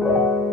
Hello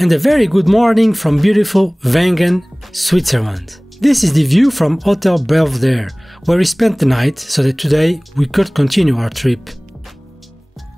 and a very good morning from beautiful Wengen, Switzerland. This is the view from Hotel Belvedere, where we spent the night so that today we could continue our trip.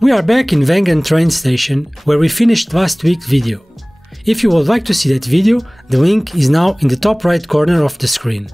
We are back in Wengen train station where we finished last week's video. If you would like to see that video, the link is now in the top right corner of the screen,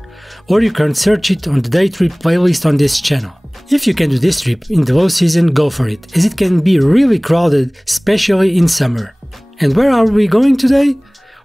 or you can search it on the day trip playlist on this channel. If you can do this trip in the low season, go for it, as it can be really crowded, especially in summer. And where are we going today?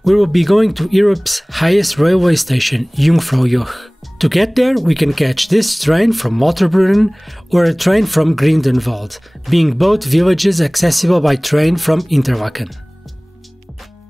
We will be going to Europe's highest railway station, Jungfraujoch. To get there, we can catch this train from Lauterbrunnen or a train from Grindelwald, being both villages accessible by train from Interlaken.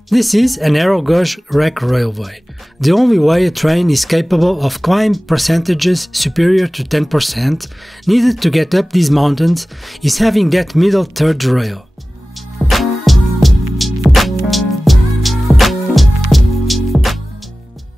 This is a narrow gauge rack railway, the only way a train is capable of climb percentages superior to 10% needed to get up these mountains is having that middle third rail.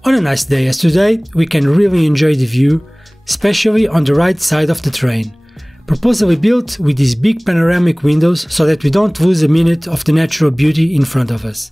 On a nice day as today, we can really enjoy the view, especially on the right side of the train, purposely built with these big panoramic windows so that we don't lose a minute of the natural beauty in front of us.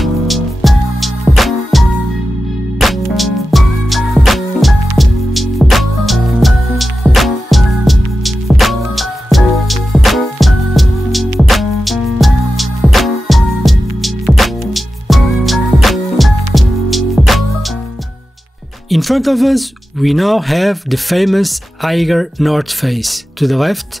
Front of us, we now have the famous Eiger North face to the left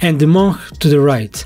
and the Monch to the right.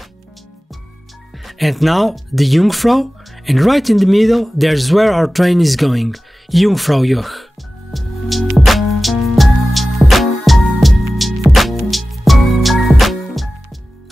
And now the Jungfrau, and right in the middle there's where our train is going, Jungfrau Joch.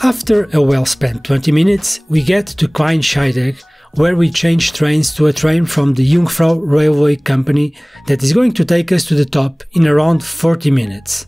After a well spent 20 minutes, we get to Klein Scheidegg, where we change trains to a train from the Jungfrau Railway Company that is going to take us to the top in around 40 minutes.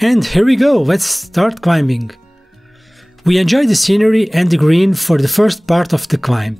And here we go, let's start climbing. We enjoy the scenery and the green for the first part of the climb,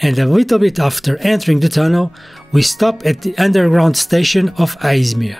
and a little bit after entering the tunnel, we stop at the underground station of Eismeer.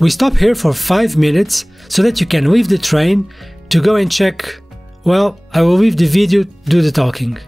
We stop here for 5 minutes so that you can leave the train to go and check. Well, I will leave the video do the talking.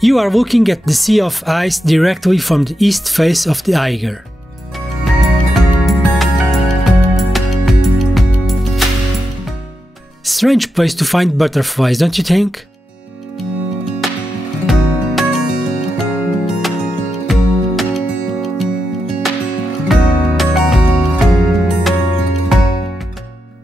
You are looking at the sea of ice directly from the east face of the Eiger. Strange place to find butterflies, don't you think?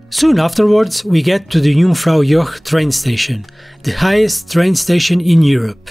Soon afterwards, we get to the Jungfrau Joch train station, the highest train station in Europe.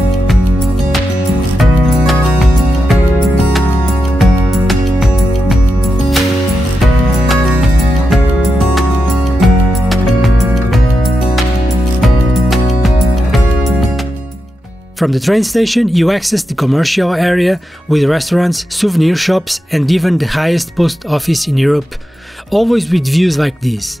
From the train station, you access the commercial area with restaurants, souvenir shops, and even the highest post office in Europe, always with views like these.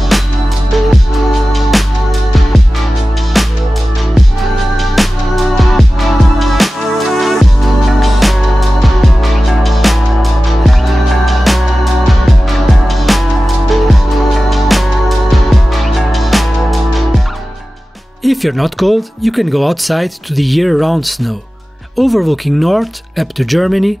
If you're not cold, you can go outside to the year-round snow, overlooking north up to Germany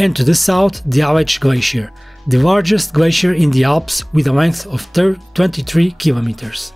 and to the south the Aletsch Glacier, the largest glacier in the Alps with a length of 23 kilometers.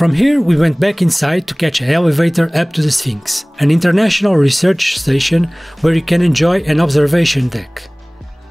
From here, we went back inside to catch an elevator up to the Sphinx, an international research station where you can enjoy an observation deck.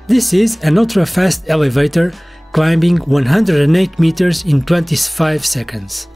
This is an ultra-fast elevator climbing 108 meters in 25 seconds.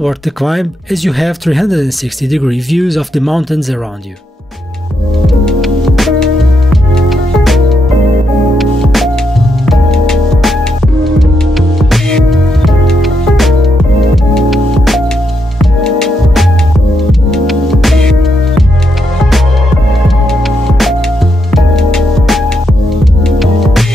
Worth the climb as you have 360 degree views of the mountains around you.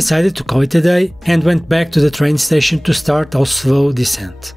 decided to call it a day and went back to the train station to start our slow descent.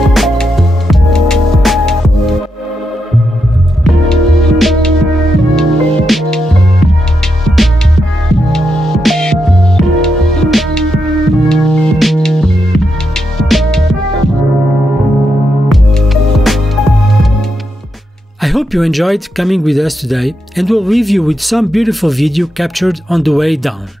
I hope you enjoyed coming with us today and we'll leave you with some beautiful video captured on the way down.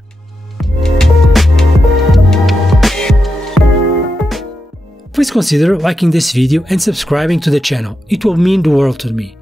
Please consider liking this video and subscribing to the channel, it will mean the world to me.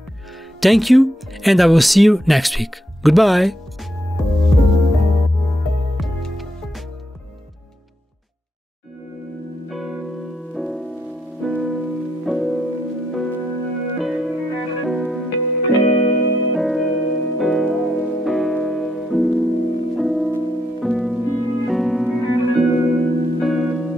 Thank you and I will see you next week. Goodbye!